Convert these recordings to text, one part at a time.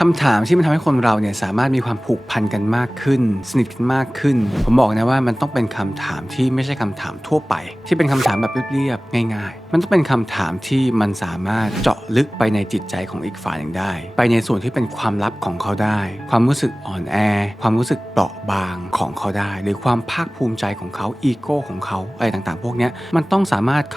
คำถามที่มันทำให้คนเราเนี่ยสามารถมีความผูกพันกันมากขึ้น สนิทกันมากขึ้น ผมบอกนะว่ามันต้องเป็นคำถามที่ไม่ใช่คำถามทั่วไป ที่เป็นคำถามแบบเรียบๆง่ายๆ มันต้องเป็นคำถามที่มันสามารถเจาะลึกไปในจิตใจของอีกฝ่ายหนึ่งได้ ไปในส่วนที่เป็นความลับของเขาได้ ความรู้สึกอ่อนแอ ความรู้สึกเปราะบางของเขาได้ หรือความภาคภูมิใจของเขาอีโก้ของเขาอะไรต่างๆ พวกนี้มันต้องสามารถเ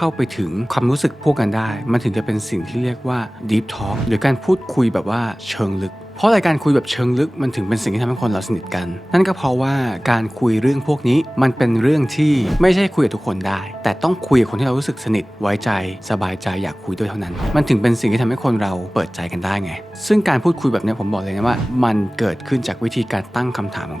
ข้าไปถึงความรู้สึกพวกกันได้ มันถึงจะเป็นสิ่งที่เรียกว่า deep talk หรือการพูดคุยแบบว่าเชิงลึก เพราะรายการคุยแบบเชิงลึกมันถึงเป็นสิ่งที่ทำให้คนเราสนิทกัน นั่นก็เพราะว่าการคุยเรื่องพวกนี้มันเป็นเรื่องที่ไม่ใช่คุยกับทุกคนได้ แต่ต้องคุยกับคนที่เรารู้สึกสนิทไว้ใจ สบายใจอยากคุยด้วยเท่านั้น มันถึงเป็นสิ่งที่ทำให้คนเราเปิดใจกันได้ไง ซึ่งการพูดคุยแบบนี้ผมบอกเลยนะว่า มันเกิดขึ้นจากวิธีการตั้งคำถามขอ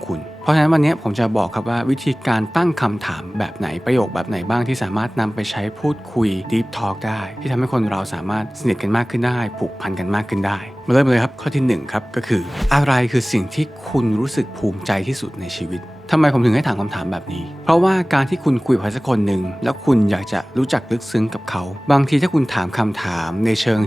งคุณ ราะฉะนั้นวันนี้ผมจะบอกครับว่าวิธีการตั้งคำถามแบบไหนประโยคแบบไหนบ้างที่สามารถนำไปใช้พูดคุย deep talk ได้ ที่ทำให้คนเราสามารถสนิทกันมากขึ้นได้ ผูกพันกันมากขึ้นได้ มาเริ่มเลยครับ ข้อที่หนึ่งครับก็คือ อะไรคือสิ่งที่คุณรู้สึกภูมิใจที่สุดในชีวิต ทำไมผมถึงให้ถามคำถามแบบนี้ เพราะว่าการที่คุณคุยกับใครสักคนหนึ่งแล้วคุณอยากจะรู้จักลึกซึ้งกับเขา บางทีถ้าคุณถามคำถามในเชิง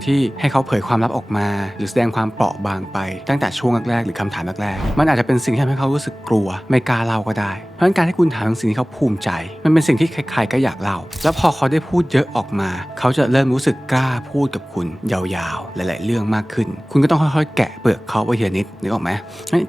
ที่ให้เขาเผยความลับออกมา หรือแสดงความเปราะบางไป ตั้งแต่ช่วงแรกๆหรือคำถามแรกๆมันอาจจะเป็นสิ่งที่ทำให้เขารู้สึกกลัว ไม่กล้าเล่าก็ได้ ราะงั้นการที่คุณถามสิ่งที่เขาภูมิใจ มันเป็นสิ่งที่ใครๆก็อยากเล่า แล้วพอเขาได้พูดเยอะออกมา เขาจะเริ่มรู้สึกกล้าพูดกับคุณยาวๆ หลาย ๆ เรื่องมากขึ้น คุณก็ต้องค่อยๆ แกะเปลือกเขาไปทีละนิดนึกออกไหม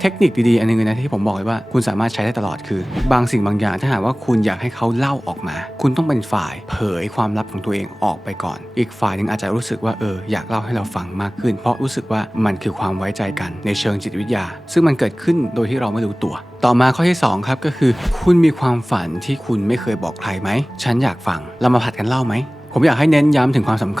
เทคนิคดีๆ อันหนึงนะที่ผมบอกเลยว่าคุณสามารถใช้ได้ตลอดคือ บางสิ่งบางอย่างถ้าหากว่าคุณอยากให้เขาเล่าออกมา คุณต้องเป็นฝ่ายเผยความลับของตัวเองออกไปก่อน อีกฝ่ายหนึงอาจจะรู้สึกว่าเอออยากเล่าให้เราฟังมากขึ้น เพราะรู้สึกว่ามันคือความไว้ใจกันในเชิงจิตวิทยา ซึ่งมันเกิดขึ้นโดยที่เราไม่รู้ตัวต่อมาข้อที่สองครับก็คือ คุณมีความฝันที่คุณไม่เคยบอกใครไหม ฉันอยากฟัง เรามาผัดกันเล่าไหม ผมอยากให้เน้นย้ำถึงความสำ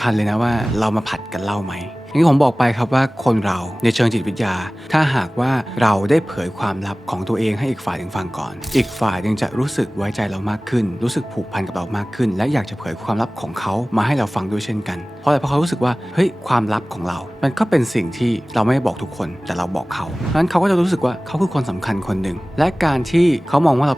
คัญเลยนะว่า เรามาผัดกันเล่าไหม อย่างที่ผมบอกไปครับว่าคนเราในเชิงจิตวิทยา ถ้าหากว่าเราได้เผยความลับของตัวเองให้อีกฝ่ายหนึ่งฟังก่อน อีกฝ่ายหนึ่งจะรู้สึกไว้ใจเรามากขึ้น รู้สึกผูกพันกับเรามากขึ้น และอยากจะเผยความลับของเขามาให้เราฟังด้วยเช่นกัน เพราะอะไรเพราะเขารู้สึกว่าเฮ้ยความลับของเรา มันก็เป็นสิ่งที่เราไม่ได้บอกทุกคน แต่เราบอกเขาเพราะนั้นเขาก็จะรู้สึกว่าเขาคือคนสำคัญคนหนึ่งและการที่เขามองว่าเรา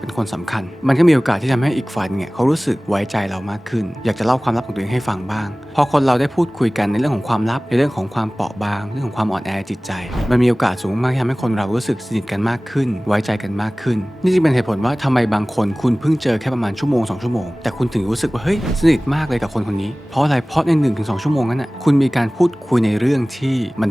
เป็นคนสำคัญ มันก็มีโอกาสที่ทำให้อีกฝ่ายเนี่ยเขารู้สึกไว้ใจเรามากขึ้น อยากจะเล่าความลับของตัวเองให้ฟังบ้าง พอคนเราได้พูดคุยกันในเรื่องของความลับในเรื่องของของความเปราะบาง เรื่องของความอ่อนแอจิตใจ มันมีโอกาสสูงมากที่ทำให้คนเรารู้สึกสนิทกันมากขึ้น ไว้ใจกันมากขึ้น นี่จึงเป็นเหตุผลว่าทำไมบางคนคุณเพิ่งเจอแค่ประมาณชั่วโมงสองชั่วโมงแต่คุณถึงรู้สึกว่าเฮ้ยสนิทมากเลยกับคนคนนี้เพราะอะไรเพราะในหนึ่งถึงสองชั่วโมงนั้นน่ะคุณมีการพูดคุยในเรื่องที่มัน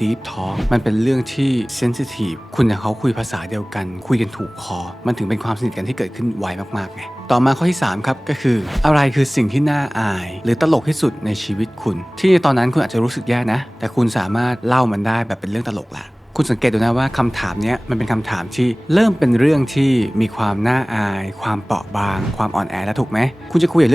deep talk มันเป็นเรื่องที่ sensitive คุณกับเขาคุยภาษาเดียวกัน คุยกันถูกคอมันถึงเป็นความสนิทกันที่เกิดขึ้นไวมากๆไง ต่อมาข้อที่สามครับก็คือ อะไรคือสิ่งที่น่าอาย หรือตลกที่สุดในชีวิตคุณ ที่ตอนนั้นคุณอาจจะรู้สึกแย่นะ แต่คุณสามารถเล่ามันได้แบบเป็นเรื่องตลกละ คุณสังเกตดูนะว่าคำถามนี้มันเป็นคำถามที่เริ่มเป็นเรื่องที่มีความน่าอาย ความเปราะบาง ความอ่อนแอแล้วถูกไหม คุณจะคุยเ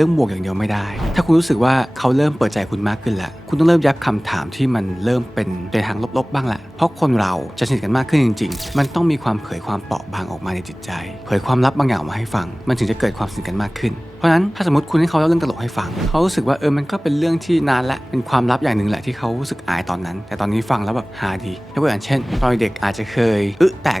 รื่องบวกอย่างเดียวไม่ได้ ถ้าคุณรู้สึกว่าเขาเริ่มเปิดใจคุณมากขึ้นแล้วคุณต้องเริ่มยับคำถามที่มันเริ่มเป็นในทางลบๆบ้างละเพราะคนเราจะสนิทกันมากขึ้นจริง ๆ มันต้องมีความเผยความเปราะบางออกมาในจิตใจ เผยความลับบางอย่างออกมาให้ฟัง มันถึงจะเกิดความสนิทกันมากขึ้นเพราะฉะนั้นถ้าสมมติคุณให้เขาเล่าเรื่องตลกให้ฟัง เขารู้สึกว่าเออมันก็เป็นเรื่องที่นานละเป็นความลับอย่างหนึ่งแหละที่เขารู้สึกอายตอนนั้น แต่ตอนนี้ฟังแล้วแบบฮาดียกตัวอย่างเช่นตอนเด็กอาจจะเคยอึแตก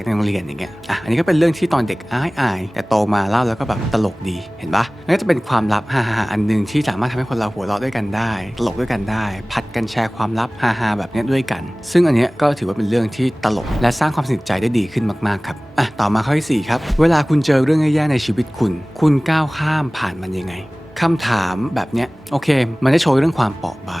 ในโรงเรียนอย่างเงี้ยอะอันนี้ก็เป็นเรื่องที่ตอนเด็กอายอายแต่โตมาเล่าแล้วก็แบบตลกดีเห็นปะมันก็จะเป็นความลับฮ่าๆอันหนึ่งที่สามารถทำให้คนเราหัวเราะด้วยกันได้ ตลกด้วยกันได้ ผัดกันแชร์ความลับฮ่าๆแบบเนี้ยด้วยกัน ซึ่งอันเนี้ยก็ถือว่าเป็นเรื่องที่ตลก และสร้างความสนิทใจได้ดีขึ้นมากๆครับอะต่อมาข้อที่สี่ครับเวลาคุณเจอเรื่องแย่ๆในชีวิตคุณ คุณก้าวข้ามผ่านมันยังไง คำถามแบบเนี้ยโอเค มันได้โชว์เรื่องความเปราะบา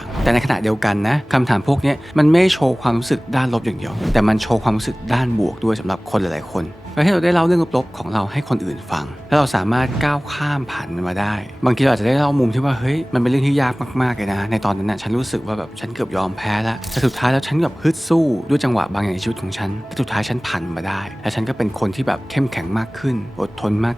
ง แต่ในขณะเดียวกันนะคำถามพวกนี้มันไม่โชว์ความรู้สึกด้านลบอย่างเดียว แต่มันโชว์ความรู้สึกด้านบวกด้วยสำหรับคนหลายๆคน เพื่อให้เราได้เล่าเรื่องลบๆของเราให้คนอื่นฟัง แล้วเราสามารถก้าวข้ามผ่านมันมาได้ บางทีเราอาจจะได้เล่ามุมที่ว่าเฮ้ยมันเป็นเรื่องที่ยากมากๆเลยนะ ในตอนนั้นน่ะฉันรู้สึกว่าแบบฉันเกือบยอมแพ้แล้วแต่สุดท้ายแล้วฉันแบบฮึดสู้ด้วยจังหวะบางอย่างในชีวิตของฉันแต่สุดท้ายฉันผ่านมาได้ และฉันก็เป็นคนที่แบบเข้มแข็งมากขึ้น อดทนมาก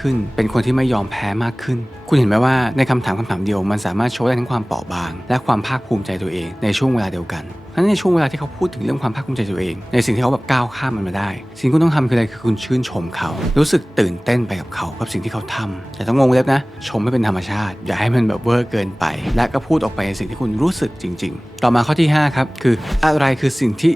ขึ้น เป็นคนที่ไม่ยอมแพ้มากขึ้น คุณเห็นไหมว่าในคำถามคำถามเดียวมันสามารถโชว์ได้ทั้งความเปราะบาง และความภาคภูมิใจตัวเองในช่วงเวลาเดียวกัน นั้นในช่วงเวลาที่เขาพูดถึงเรื่องความภาคภูมิใจตัวเอง ในสิ่งที่เขาแบบก้าวข้ามมันมาได้ สิ่งที่คุณต้องทำคืออะไรคือคุณชื่นชมเขา รู้สึกตื่นเต้นไปกับเขากับสิ่งที่เขาทำแต่ต้องงงเล็บนะ ชมไม่เป็นธรรมชาติ อย่าให้มันแบบเวอร์เกินไป และก็พูดออกไปในสิ่งที่คุณรู้สึกจริง ๆต่อมาข้อที่ 5 ครับ คืออะไรคือสิ่งที่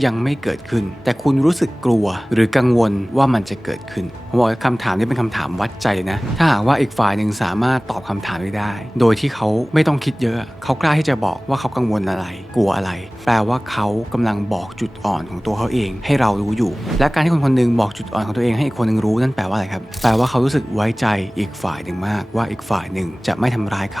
ยังไม่เกิดขึ้น แต่คุณรู้สึกกลัวหรือกังวลว่ามันจะเกิดขึ้นผมบอกว่าคำถามนี้เป็นคำถามวัดใจนะ ถ้าหากว่าอีกฝ่ายหนึ่งสามารถตอบคำถามได้ โดยที่เขาไม่ต้องคิดเยอะ เขากล้าที่จะบอกว่าเขากังวลอะไร กลัวอะไร แปลว่าเขากำลังบอกจุดอ่อนของตัวเขาเอง ให้เรารู้อยู่ และการที่คนคนหนึงบอกจุดอ่อนของตัวเองให้อีกคนหนึ่งรู้นั่นแปลว่าอะไรครับ แปลว่าเขารู้สึกไว้ใจอีกฝ่ายหนึ่งมาก ว่าอีกฝ่ายหนึ่งจะไม่ทำร้ายเข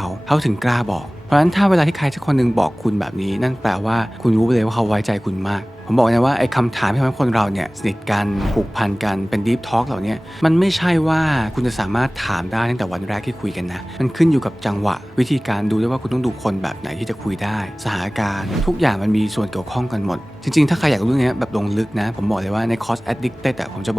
า เขาถึงกล้าบอก ราะฉะนั้นถ้าเวลาที่ใครสักคนหนึ่งบอกคุณแบบนี้ นั่นแปลว่าคุณรู้ไปเลยว่าเขาไว้ใจคุณมากผมบอกนะว่าไอ้คำถามที่ทำให้คนเราเนี่ยสนิทกันผูกพันกันเป็นดีฟทอ l k เหล่านี้มันไม่ใช่ว่าคุณจะสามารถถามได้ตั้งแต่วันแรกที่คุยกันนะ มันขึ้นอยู่กับจังหวะ วิธีการดูด้วยว่าคุณต้องดูคนแบบไหนที่จะคุยได้ สถานการณ์ ทุกอย่างมันมีส่วนเกี่ยวข้องกันหมด จริงๆ ถ้าใครอยากรู้เรื่องนี้แบบลงลึกนะ ผมบอกเลยว่าในคอร์ส addicted แต่ผมจะบ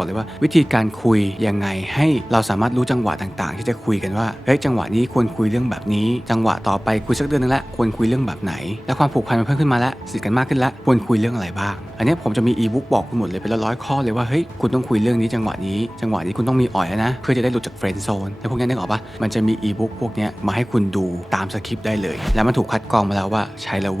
อกเลยว่าวิธีการคุยยังไงให้เราสามารถรู้จังหวะต่างๆ ที่จะคุยกันว่าเฮ้ยจังหวะนี้ควรคุยเรื่องแบบนี้ จังหวะต่อไปคุยสักเดือนนึงละควรคุยเรื่องแบบไหน และความผูกพันมันเพิ่มขึ้นมาล้วสนิทกันมากขึ้นล้วควรคุยเรื่องอะไรบ้าง อันนี้ผมจะมีอีบุ๊กบอกคุณหมดเลยเป็นร้อยๆข้อเลยว่าเฮ้ยคุณต้องคุยเรื่องนี้จังหวะนี้ จังหวะนี้คุณต้องมีอ่อยนะเพื่อจะได้หลุดจากเฟรนด์โซนแล้วพวกนี้นึกออกปะมันจะมีอีบุ๊กพวกนี้มาให้คุณดูตามสคริปต์ได้เลย แล้วมันถูกคัดกรองมาแล้วว่าใช้แล้วเ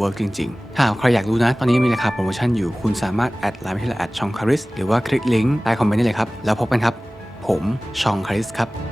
วิร์กจริงๆถ้าหากใครอยากรู้นะ ตอนนี้มีราคาโปรโมชั่นอยู่ คุณสามารถแอดไลน์ไปที่แอดชองคาริสหรือว่าคลิกลิงก์ใต้คอมเมนต์ได้เลยครับ แล้วพบกันครับ ผมชองคาริสครับ